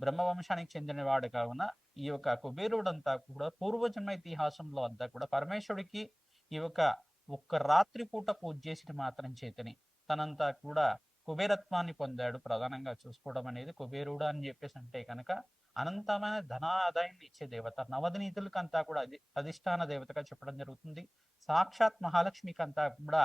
బ్రహ్మవంశానికి చెందినవాడు కావున ఈ యొక్క కుబేరుడంతా కూడా పూర్వజన్మ ఇతిహాసంలో అంతా కూడా పరమేశ్వరుడికి ఈ యొక్క ఒక్క రాత్రి పూట పూజ చేసిన మాత్రం చేతని. తనంతా కూడా కుబేరత్వాన్ని పొందాడు. ప్రధానంగా చూసుకోవడం అనేది కుబేరుడు అని చెప్పేసి అంటే కనుక అనంతమైన ధనాదాయాన్ని ఇచ్చే దేవత. నవదనీతులకు అంతా కూడా అది అధిష్టాన దేవతగా చెప్పడం జరుగుతుంది. సాక్షాత్ మహాలక్ష్మికి అంతా కూడా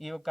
ఈ యొక్క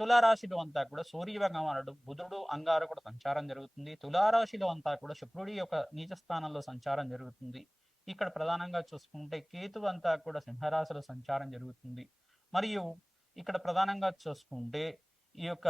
తులారాశిలో అంతా కూడా సూర్య అనడు బుధుడు అంగారకుడు సంచారం జరుగుతుంది. తులారాశిలో అంతా కూడా శుక్రుడి యొక్క నీచ స్థానంలో సంచారం జరుగుతుంది. ఇక్కడ ప్రధానంగా చూసుకుంటే కేతు అంతా కూడా సింహరాశిలో సంచారం జరుగుతుంది. మరియు ఇక్కడ ప్రధానంగా చూసుకుంటే ఈ యొక్క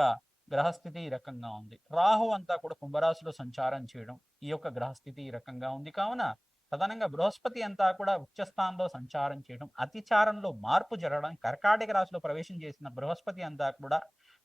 గ్రహస్థితి ఈ రకంగా ఉంది. రాహు అంతా కూడా కుంభరాశిలో సంచారం చేయడం ఈ యొక్క గ్రహస్థితి ఈ రకంగా ఉంది. కావున ప్రధానంగా బృహస్పతి అంతా కూడా ఉచ్చస్థానంలో సంచారం చేయడం అతిచారంలో మార్పు జరగడం కర్కాటక రాశిలో ప్రవేశం చేసిన బృహస్పతి అంతా కూడా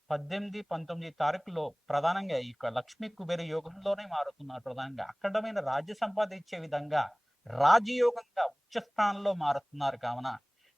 పద్దెనిమిది పంతొమ్మిది తారీఖులో ప్రధానంగా ఈ యొక్క లక్ష్మీ కుబేర యోగంలోనే మారుతున్నారు ప్రధానంగా. అఖండమైన రాజ్య సంపాద ఇచ్చే విధంగా రాజయోగంగా ఉచ్చస్థానంలో మారుతున్నారు కావున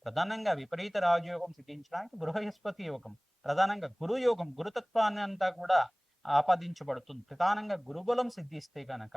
ప్రధానంగా విపరీత రాజయోగం సిద్ధించడానికి బృహస్పతి యోగం ప్రధానంగా గురు యోగం గురుతత్వాన్ని అంతా కూడా ఆపాదించబడుతుంది. ప్రధానంగా గురుబలం సిద్ధిస్తే గనక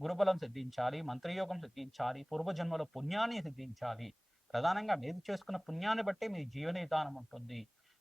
గురుబలం సిద్ధించాలి మంత్రయోగం సిద్ధించాలి పూర్వజన్మలో పుణ్యాన్ని సిద్ధించాలి. ప్రధానంగా మీరు చేసుకున్న పుణ్యాన్ని బట్టే మీ జీవన విధానం ఉంటుంది.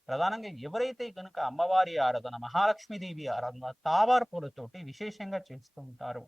ప్రధానంగా ఎవరైతే కనుక అమ్మవారి ఆరాధన మహాలక్ష్మీదేవి ఆరాధన తావారు పూలతోటి విశేషంగా చేస్తూ ఉంటారు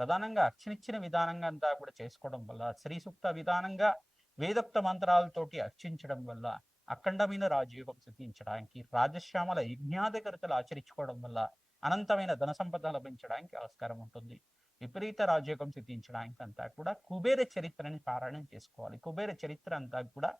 ప్రధానంగా అర్చనిచ్చిన విధానంగా అంతా కూడా చేసుకోవడం వల్ల శ్రీ సూక్త విధానంగా వేదోక్త మంత్రాలతోటి అర్చించడం వల్ల అఖండమైన రాజయోగం సిద్ధించడానికి రాజశ్యామల యజ్ఞాధికరతలు ఆచరించుకోవడం వల్ల అనంతమైన ధన సంపద లభించడానికి ఆస్కారం ఉంటుంది. విపరీత రాజయోగం సిద్ధించడానికి అంతా కూడా కుబేర చరిత్రని పారాయణం చేసుకోవాలి. కుబేర చరిత్ర అంతా కూడా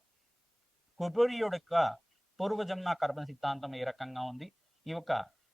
కుబేరుడు యొక్క పూర్వజన్మ కర్మ సిద్ధాంతం ఏ రకంగా ఉంది? ఈ యొక్క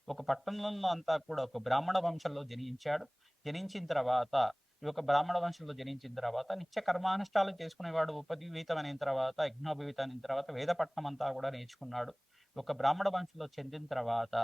ఒక పట్టణంలో అంతా కూడా ఒక బ్రాహ్మణ వంశంలో జనించాడు. జనించిన తర్వాత ఈ యొక్క బ్రాహ్మణ వంశంలో జనించిన తర్వాత నిత్య కర్మానుష్ఠాలు చేసుకునేవాడు ఉపజీవితమైన తర్వాత యజ్ఞోపవీతమైన తర్వాత వేదపట్నం అంతా కూడా నేర్చుకున్నాడు. ఒక బ్రాహ్మణ వంశంలో చెందిన తర్వాత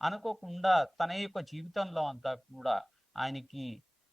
అనుకోకుండా తన యొక్క జీవితంలో అంతా కూడా ఆయనకి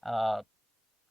ఆ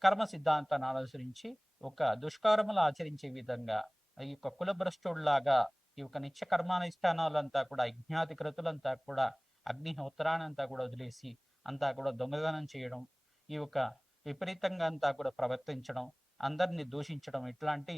కర్మ సిద్ధాంతాన్ని అనుసరించి ఒక దుష్కర్మలు ఆచరించే విధంగా ఈ యొక్క కులభ్రష్టుడిలాగా ఈ యొక్క నిత్య కర్మానుష్ఠానాలంతా కూడా యజ్ఞాధికృతులంతా కూడా అగ్నిహోత్రానంతా కూడా వదిలేసి అంతా కూడా దొంగదనం చేయడం ఈ యొక్క విపరీతంగా అంతా కూడా ప్రవర్తించడం అందరిని దూషించడం ఇట్లాంటి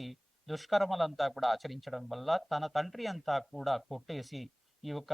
దుష్కర్మలంతా కూడా ఆచరించడం వల్ల తన తండ్రి అంతా కూడా కొట్టేసి ఈ యొక్క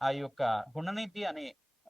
ఆ యొక్క గుణనిధి అనే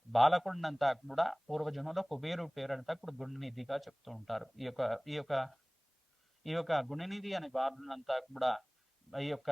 బాలకుడినంతా కూడా పూర్వజన్మలో కుబేరు పేరంతా కూడా గుణనిధిగా చెప్తూ ఉంటారు. ఈ యొక్క ఈ యొక్క ఈ యొక్క గుణనిధి అనే బాలునంతా కూడా ఈ యొక్క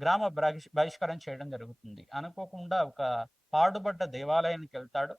గ్రామ బహిష్- బహిష్కరణ చేయడం జరుగుతుంది. అనుకోకుండా ఒక పాడుబడ్డ దేవాలయానికి వెళ్తాడు.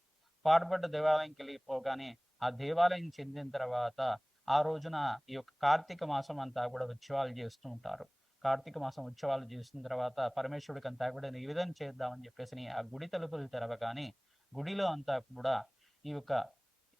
పాడుబడ్డ దేవాలయంకి వెళ్ళిపోగానే ఆ దేవాలయం చెందిన తర్వాత ఆ రోజున ఈ యొక్క కార్తీక మాసం అంతా కూడా ఉత్సవాలు చేస్తూ ఉంటారు. కార్తీక మాసం ఉత్సవాలు చేసిన తర్వాత పరమేశ్వరుడికి అంతా కూడా నివేదన చేద్దామని చెప్పేసి ఆ గుడి తలుపులు తెరవగానే గుడిలో అంతా కూడా ఈ యొక్క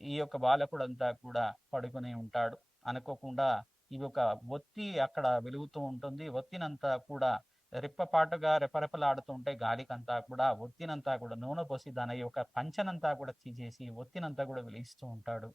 ఈ యొక్క బాలకుడు అంతా కూడా పడుకుని ఉంటాడు. అనుకోకుండా ఈ యొక్క ఒత్తి అక్కడ వెలుగుతూ ఉంటుంది. ఒత్తినంతా కూడా రెప్పపాటుగా రెపరెపలాడుతుంటే గాలికంతా కూడా ఒత్తినంతా కూడా నూనె పోసి దాని యొక్క పంచనంతా కూడా తీసేసి ఒత్తినంతా కూడా వెలిగిస్తూ ఉంటాడు.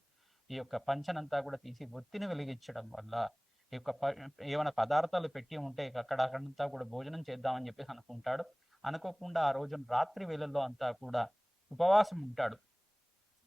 ఈ యొక్క పంచనంతా కూడా తీసి ఒత్తిని వెలిగించడం వల్ల ఈ యొక్క ఏమైనా పదార్థాలు పెట్టి ఉంటే అక్కడ అక్కడంతా కూడా భోజనం చేద్దామని చెప్పేసి అనుకుంటాడు. అనుకోకుండా ఆ రోజున రాత్రి వేళల్లో అంతా కూడా ఉపవాసం ఉంటాడు.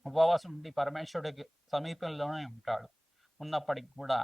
ఉపవాసం ఉండి పరమేశ్వరుడికి సమీపంలోనే ఉంటాడు. ఉన్నప్పటికి కూడా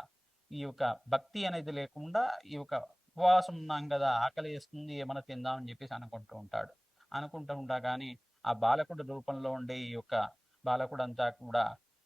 ఈ యొక్క భక్తి అనేది లేకుండా ఈ యొక్క ఉపవాసం ఉన్నాం కదా ఆకలి వేస్తుంది ఏమైనా తిందామని చెప్పేసి అనుకుంటూ ఉంటాడు. అనుకుంటూ ఉండగానే ఆ బాలకుడు రూపంలో ఉండే ఈ యొక్క బాలకుడు అంతా కూడా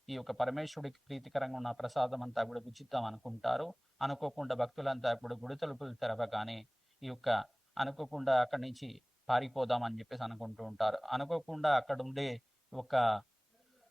ఈ యొక్క పరమేశ్వరుడికి ప్రీతికరంగా ఉన్న ప్రసాదం అంతా కూడా ఉచితం అనుకుంటారు. అనుకోకుండా భక్తులంతా కూడా గుడి తలుపులు తెరవగానే ఈ యొక్క అనుకోకుండా అక్కడి నుంచి పారిపోదాం అని చెప్పేసి అనుకుంటూ ఉంటారు. అనుకోకుండా అక్కడ ఉండే ఒక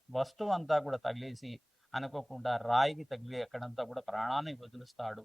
వస్తువు అంతా కూడా తగిలేసి అనుకోకుండా రాయికి తగిలి అక్కడంతా కూడా ప్రాణాన్ని వదులుస్తాడు.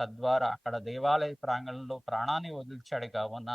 తద్వారా అక్కడ దేవాలయ ప్రాంగణంలో ప్రాణాన్ని వదిలిచాడు కావున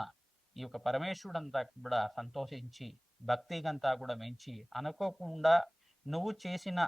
ఈ యొక్క పరమేశ్వరుడు అంతా కూడా సంతోషించి భక్తిగంతా కూడా మెంచి అనుకోకుండా నువ్వు చేసిన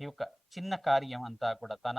ఈ యొక్క చిన్న కార్యం అంతా కూడా తన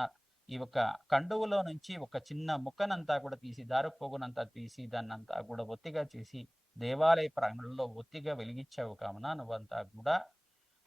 ఈ యొక్క కండువులో నుంచి ఒక చిన్న ముక్కనంతా కూడా తీసి దారుపోగునంతా తీసి దాన్నంతా కూడా ఒత్తిగా చేసి దేవాలయ ప్రాంగణంలో ఒత్తిగా వెలిగించావు కావున నువ్వంతా కూడా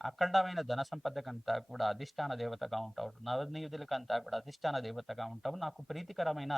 అఖండమైన ధన సంపదకంతా కూడా అధిష్టాన దేవతగా ఉంటావు. నవనీయుదులకంతా కూడా అధిష్టాన దేవతగా ఉంటావు. నాకు ప్రీతికరమైన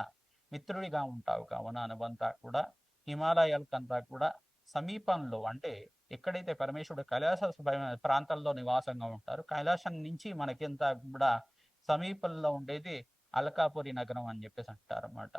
మిత్రుడిగా ఉంటావు. కావున నువ్వంతా కూడా హిమాలయాలకంతా కూడా సమీపంలో అంటే ఎక్కడైతే పరమేశ్వరుడు కైలాస ప్రాంతంలో ప్రాంతాల్లో నివాసంగా ఉంటారు కైలాసం నుంచి మనకింత కూడా సమీపంలో ఉండేది అలకాపురి నగరం అని చెప్పేసి అంటారు అన్నమాట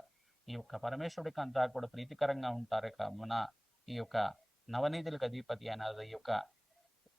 ఈ యొక్క పరమేశ్వరుడికి అంతా కూడా ప్రీతికరంగా ఉంటారు కావున ఈ యొక్క నవనీతులకు అధిపతి అయిన ఈ యొక్క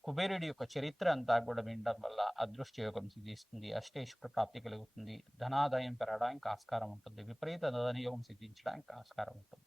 కుబేరుడి యొక్క చరిత్ర అంతా కూడా వినడం వల్ల అదృష్ట యోగం సిద్ధిస్తుంది అష్టేశ్వర ప్రాప్తి కలుగుతుంది. ధనాదాయం పెరగడానికి ఆస్కారం ఉంటుంది. విపరీత ధనయోగం సిద్ధించడానికి ఆస్కారం ఉంటుంది.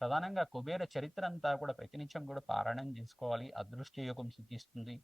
ప్రధానంగా కుబేర చరిత్ర అంతా కూడా ప్రతినిత్యం కూడా పారాయణం చేసుకోవాలి. అదృష్ట యోగం సిద్ధిస్తుంది.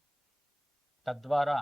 తద్వారా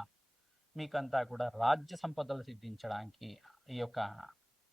మీకంతా కూడా రాజ్య సంపదలు సిద్ధించడానికి ఈ యొక్క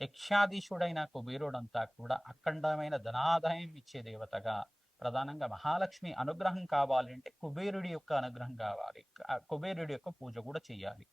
యక్షాధీశుడైన కుబేరుడంతా కూడా అఖండమైన ధనాదాయం ఇచ్చే దేవతగా ప్రధానంగా మహాలక్ష్మి అనుగ్రహం కావాలి అంటే కుబేరుడి యొక్క అనుగ్రహం కావాలి. కుబేరుడి యొక్క పూజ కూడా చేయాలి.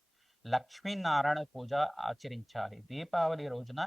లక్ష్మీనారాయణ పూజ ఆచరించాలి. దీపావళి రోజున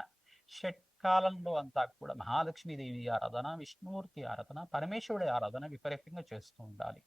షట్కాలంలో అంతా కూడా మహాలక్ష్మీదేవి ఆరాధన విష్ణుమూర్తి ఆరాధన పరమేశ్వరుడి ఆరాధన విపరీతంగా చేస్తూ ఉండాలి.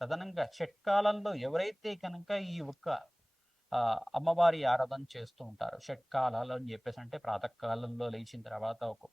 ప్రధానంగా షట్కాలంలో ఎవరైతే కనుక ఈ ఒక్క ఆ, అమ్మవారి ఆరాధన చేస్తూ ఉంటారు షట్కాలాలు అని చెప్పేసి అంటే ప్రాతకాలంలో లేచిన తర్వాత ఒక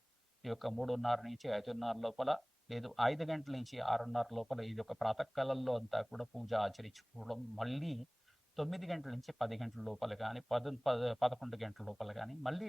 ఈ యొక్క మూడున్నర నుంచి ఐదున్నర లోపల లేదు ఐదు గంటల నుంచి ఆరున్నర లోపల ఇది ఒక ప్రాతకాలంలో అంతా కూడా పూజ ఆచరించుకోవడం మళ్ళీ తొమ్మిది గంటల నుంచి పది గంటల లోపల కానీ పద పద పదకొండు గంటల లోపల కానీ మళ్ళీ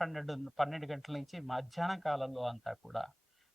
పన్నెండు పన్నెండు గంటల నుంచి మధ్యాహ్న కాలంలో అంతా కూడా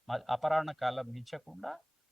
మ- అపరాహ్న కాలం మించకుండా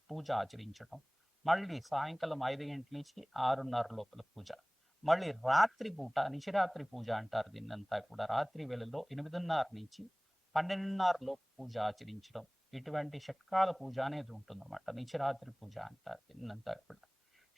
పూజ ఆచరించడం మళ్ళీ సాయంకాలం ఐదు గంటల నుంచి ఆరున్నర లోపల పూజ మళ్ళీ రాత్రి పూట నిశిరాత్రి పూజ అంటారు దీన్నంతా కూడా రాత్రి వేళలో ఎనిమిదిన్నర నుంచి పన్నెండున్నర లోపు పూజ ఆచరించడం ఇటువంటి షట్కాల పూజ అనేది ఉంటుందన్నమాట. నిశిరాత్రి పూజ అంటారు దీన్నంతా కూడా.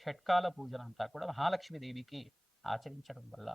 షట్కాల పూజలంతా కూడా మహాలక్ష్మీదేవికి ఆచరించడం వల్ల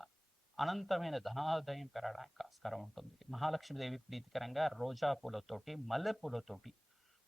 అనంతమైన ధనాదాయం పెరగడానికి ఆస్కారం ఉంటుంది. మహాలక్ష్మీదేవి ప్రీతికరంగా రోజా పూలతోటి మల్లె పూలతోటి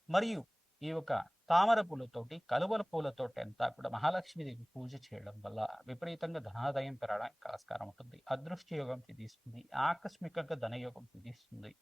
మరియు ఈ యొక్క తామర పూలతోటి కలువల పూలతోటి అంతా కూడా మహాలక్ష్మీదేవి పూజ చేయడం వల్ల విపరీతంగా ధనాదాయం పెరగడానికి ఆస్కారం ఉంటుంది. అదృష్ట యోగం సిద్ధిస్తుంది. ఆకస్మికంగా ధనయోగం సిద్ధిస్తుంది.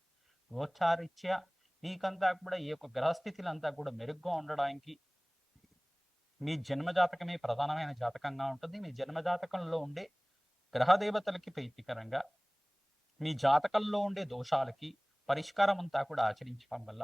గోచారిత్య మీకంతా కూడా ఈ యొక్క గ్రహస్థితులంతా కూడా మెరుగ్గా ఉండడానికి మీ జన్మజాతకమే ప్రధానమైన జాతకంగా ఉంటుంది. మీ జన్మజాతకంలో ఉండే గ్రహ దేవతలకి ప్రీతికరంగా మీ జాతకంలో ఉండే దోషాలకి పరిష్కారం అంతా కూడా ఆచరించడం వల్ల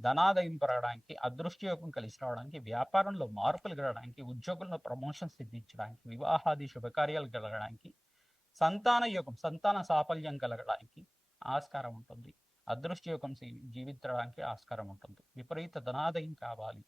ధనాదయం పెరగడానికి అదృష్టయోగం కలిసి రావడానికి వ్యాపారంలో మార్పులు కలగడానికి ఉద్యోగుల్లో ప్రమోషన్ సిద్ధించడానికి వివాహాది శుభకార్యాలు కలగడానికి సంతాన యోగం సంతాన సాఫల్యం కలగడానికి ఆస్కారం ఉంటుంది. అదృష్టయోగం సి- జీవించడానికి ఆస్కారం ఉంటుంది. విపరీత ధనాదయం కావాలి.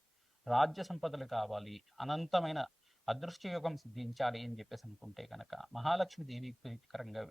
రాజ్య సంపదలు కావాలి. అనంతమైన అదృష్టయోగం సిద్ధించాలి అని చెప్పేసి అనుకుంటే కనుక మహాలక్ష్మి దేవి ప్రీతికరంగా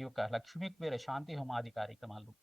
ఈ యొక్క లక్ష్మీ కుబేర శాంతి హోమాది కార్యక్రమాలు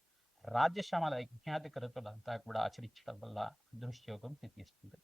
రాజ్యశ్యామల యజ్ఞాధికృతులంతా కూడా ఆచరించడం వల్ల అదృష్టయోగం సిద్ధిస్తుంది.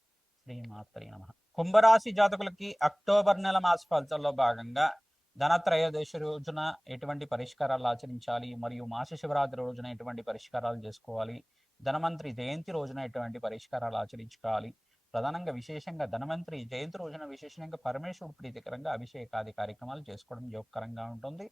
శ్రీమాత్రే నమ. కుంభరాశి జాతకులకి అక్టోబర్ నెల మాస ఫలితాల్లో భాగంగా ధనత్రయోదశి రోజున ఎటువంటి పరిష్కారాలు ఆచరించాలి? మరియు మాస శివరాత్రి రోజున ఎటువంటి పరిష్కారాలు చేసుకోవాలి? ధనమంత్రి జయంతి రోజున ఎటువంటి పరిష్కారాలు ఆచరించుకోవాలి? ప్రధానంగా విశేషంగా ధనవంతరి జయంతి రోజున విశేషంగా పరమేశ్వరుడు ప్రీతికరంగా అభిషేకాది కార్యక్రమాలు చేసుకోవడం యోగకరంగా ఉంటుంది.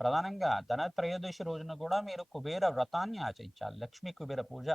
ప్రధానంగా ధనత్రయోదశి రోజున కూడా మీరు కుబేర వ్రతాన్ని ఆచరించాలి. లక్ష్మీ కుబేర పూజ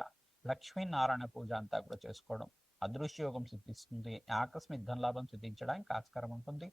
లక్ష్మీనారాయణ పూజ అంతా కూడా చేసుకోవడం అదృశ్యయోగం సిద్ధిస్తుంది. ఆకస్మిక ధనలాభం సిద్ధించడానికి ఆస్కారం ఉంటుంది.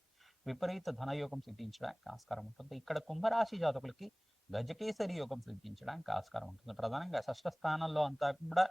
విపరీత ధనయోగం సిద్ధించడానికి ఆస్కారం ఉంటుంది. ఇక్కడ కుంభరాశి జాతకులకి గజకేసరి యోగం సిద్ధించడానికి ఆస్కారం ఉంటుంది. ప్రధానంగా షష్ఠ స్థానంలో అంతా కూడా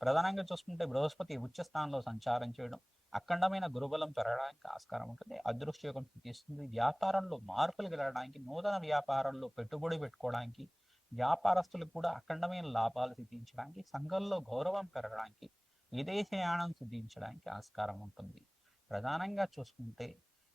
ప్రధానంగా చూసుకుంటే బృహస్పతి ఉచ్చ స్థానంలో సంచారం చేయడం అఖండమైన గురుబలం పెరగడానికి ఆస్కారం ఉంటుంది. అదృష్ట యోగం సిద్ధిస్తుంది. వ్యాపారంలో మార్పులు కలగడానికి నూతన వ్యాపారంలో పెట్టుబడి పెట్టుకోవడానికి వ్యాపారస్తులకు కూడా అఖండమైన లాభాలు సిద్ధించడానికి సంఘంలో గౌరవం పెరగడానికి విదేశయానం సిద్ధించడానికి ఆస్కారం ఉంటుంది. ప్రధానంగా చూసుకుంటే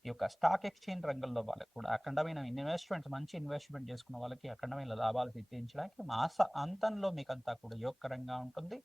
ఈ యొక్క స్టాక్ ఎక్స్చేంజ్ రంగంలో వాళ్ళకి కూడా అఖండమైన ఇన్వెస్ట్మెంట్ మంచి ఇన్వెస్ట్మెంట్ చేసుకున్న వాళ్ళకి అఖండమైన లాభాలు సిద్ధించడానికి మాస అంతంలో మీకు అంతా కూడా యోగకరంగా ఉంటుంది.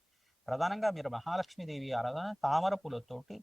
ప్రధానంగా మీరు మహాలక్ష్మీదేవి ఆరాధన తామర పూలతోటి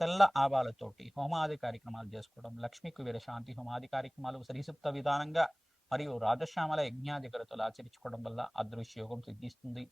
తెల్ల ఆవాలతోటి హోమాది కార్యక్రమాలు చేసుకోవడం లక్ష్మీ కుబేర శాంతి హోమాది కార్యక్రమాలు శ్రీసుప్త విధానంగా మరియు రాజశ్యామల యజ్ఞాధికరతలు ఆచరించుకోవడం వల్ల అదృశ్య యోగం సిద్ధిస్తుంది.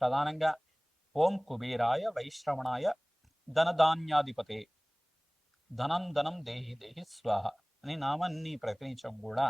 ప్రధానంగా ఓం కుబేరాయ వైశ్రవణాయ ధనధాన్యాధిపతే ధనం ధనం దేహి దేహి స్వాహ అనే నామాన్ని ప్రకటించడం కూడా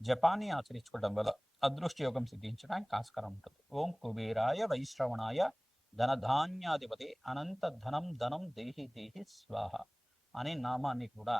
జపాన్ని ఆచరించుకోవడం వల్ల అదృష్ట యోగం సిద్ధించడానికి ఆస్కారం ఉంటుంది. ఓం కుబేరాయ వైశ్రవణాయ ధనధాన్యాధిపతి అనంత ధనం ధనం దేహి దేహి స్వాహ అనే నామాన్ని కూడా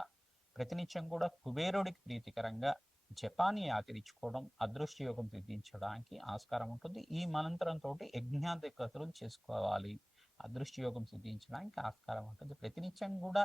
ప్రతినిత్యం కూడా కుబేరుడికి ప్రీతికరంగా జపాన్ని ఆచరించుకోవడం అదృష్ట యోగం సిద్ధించడానికి ఆస్కారం ఉంటుంది. ఈ మంత్రంతో యజ్ఞాధికతలు చేసుకోవాలి. అదృష్ట యోగం సిద్ధించడానికి ఆస్కారం ఉంటుంది. ప్రతినిత్యం కూడా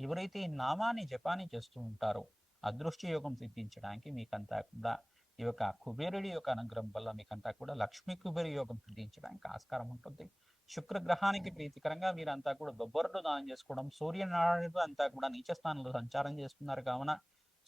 ఎవరైతే ఈ నామాన్ని జపాన్ని చేస్తూ ఉంటారో అదృష్ట యోగం సిద్ధించడానికి మీకంతా కూడా ఈ యొక్క కుబేరుడి యొక్క అనుగ్రహం వల్ల మీకంతా కూడా లక్ష్మీ కుబేరు యోగం సిద్ధించడానికి ఆస్కారం ఉంటుంది. శుక్రగ్రహానికి ప్రీతికరంగా మీరంతా కూడా బొబ్బర్లు దానం చేసుకోవడం సూర్యనారాయణుడు అంతా కూడా నీచ స్థానంలో సంచారం చేస్తున్నారు కావున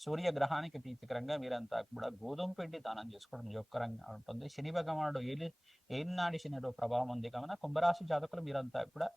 సూర్యగ్రహానికి ప్రీతికరంగా మీరంతా కూడా గోధుమ పిండి దానం చేసుకోవడం యోగకరంగా ఉంటుంది. శని భగవానుడు ఏలి ఏనాడి శనిలో ప్రభావం ఉంది కావున కుంభరాశి జాతకులు మీరంతా కూడా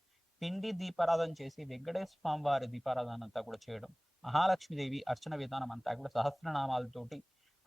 పిండి దీపారాధన చేసి వెంకటేశ్వర స్వామి వారి దీపారాధన అంతా కూడా చేయడం మహాలక్ష్మీదేవి అర్చన విధానం అంతా కూడా సహస్రనామాలతోటి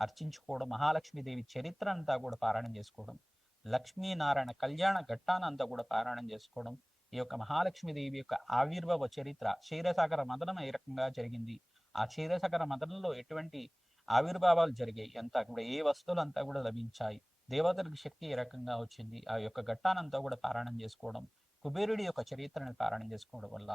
అర్చించుకోవడం మహాలక్ష్మీదేవి చరిత్ర అంతా కూడా పారాయణం చేసుకోవడం లక్ష్మీనారాయణ కళ్యాణ ఘట్టానంతా కూడా పారాయణం చేసుకోవడం ఈ యొక్క మహాలక్ష్మీదేవి యొక్క ఆవిర్భవ చరిత్ర క్షీరసాగర మదనం ఏ రకంగా జరిగింది ఆ క్షీరసాగర మదనంలో ఎటువంటి ఆవిర్భావాలు జరిగాయి అంతా కూడా ఏ వస్తువులు అంతా కూడా లభించాయి దేవతలకు శక్తి ఏ రకంగా వచ్చింది ఆ యొక్క ఘట్టానంతా కూడా పారాయణం చేసుకోవడం కుబేరుడి యొక్క చరిత్రను పారాయణం చేసుకోవడం వల్ల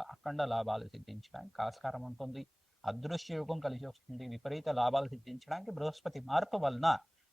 అఖండ లాభాలు సిద్ధించడానికి ఆస్కారం ఉంటుంది. అదృశ్య యోగం కలిసి వస్తుంది. విపరీత లాభాలు సిద్ధించడానికి బృహస్పతి మార్పు వలన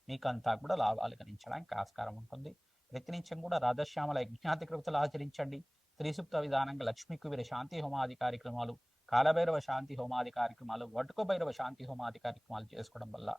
మీకంతా కూడా లాభాలు గణించడానికి ఆస్కారం ఉంటుంది. ప్రతినిత్యం కూడా రాధశ్యామల యజ్ఞాతికృతులు ఆచరించండి. త్రిసూక్త విధానంగా లక్ష్మీ కుబేర శాంతి హోమాది కార్యక్రమాలు కాలభైరవ శాంతి హోమాది కార్యక్రమాలు వటుకు భైరవ శాంతి హోమాది కార్యక్రమాలు చేసుకోవడం వల్ల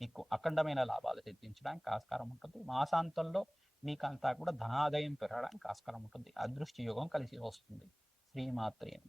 మీకు అఖండమైన లాభాలు సిద్ధించడానికి ఆస్కారం ఉంటుంది. మాసాంతంలో మీకంతా కూడా ధనాదాయం పెరగడానికి ఆస్కారం ఉంటుంది అదృష్టి యోగం కలిసి వస్తుంది శ్రీమాత్రేమ